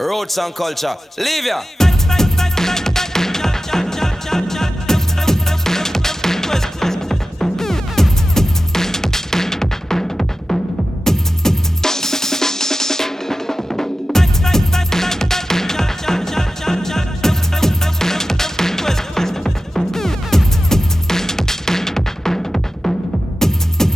Roots and culture. Leave ya.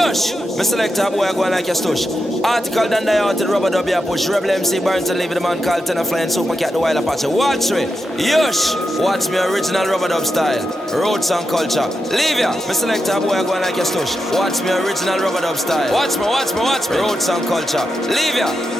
Yush! Me select a boy going like a stush. Article done the out to the rubber dub push. Rebel MC burn to leave the man called Tenor Fly and Super Cat the Wild Apache. Watch me. Yush. Watch me original rubber dub style. Roots and culture. Leave ya. Me select a boy going like a stush. Watch me original rubber dub style. Watch me, watch me, watch me. Roots and culture. Leave ya.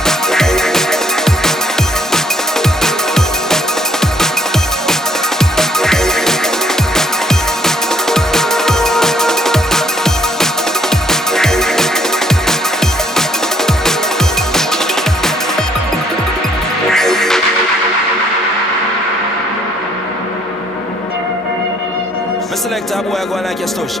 select a boy I go like your stush.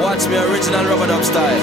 Watch me original rubber dub style.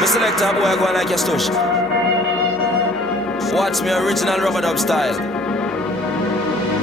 Me select a boy go like your stush. Watch me original rubber dub style.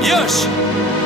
Yush!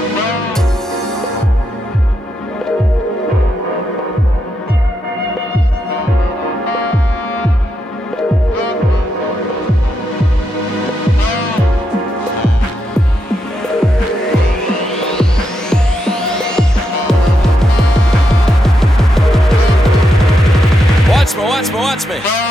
Watch me, watch me.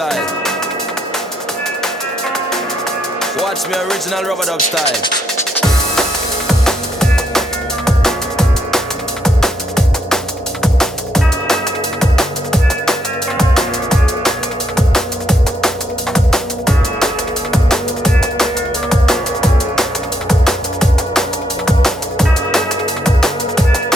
Style. Watch me original rubber dub style.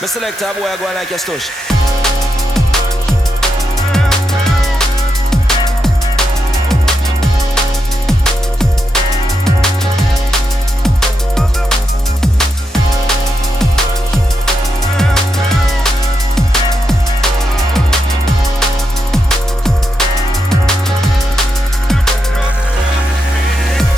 Me select a boy, I go like your stush.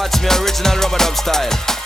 Watch me original rubber dub style.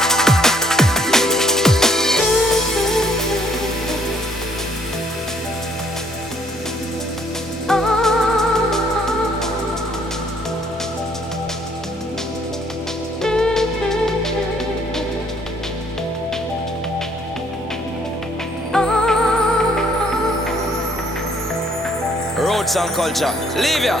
And culture. Leave ya.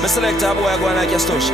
Me select a boy going like a stush.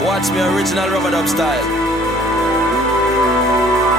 Watch me original rub-a-dub style.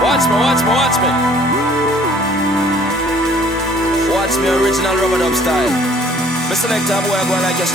Watch me, watch me, watch me. Watch me original rub-a-dub style. Me select a boy going like a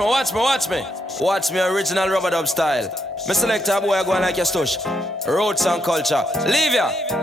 me, watch me, watch me. Watch me original rub-a-dub style. Me select a boy I go like your stush. Roots and culture. Leave ya.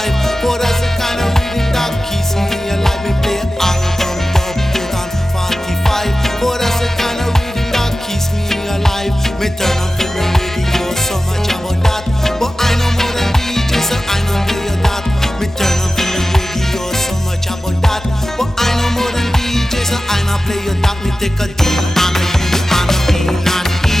play you that me take a D and a U and a B and E.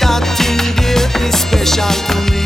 That thing there is special to me.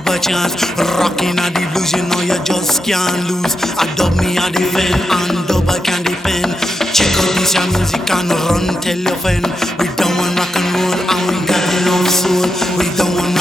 up a chance. Rocking at the blues, you know you just can't lose. I dub me at the and double I can depend. Check out this your music and run tell your friend. We don't want rock and roll and we got no soul. We don't want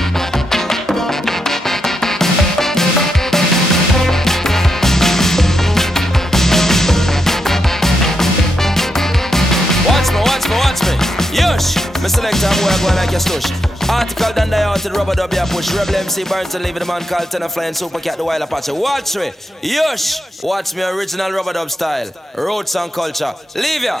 To and leave the man called Tenor Fly and Super Cat the Wild Apache. Watch me. Yush. Watch me original rub-a-dub style. Roots and culture. Leave ya.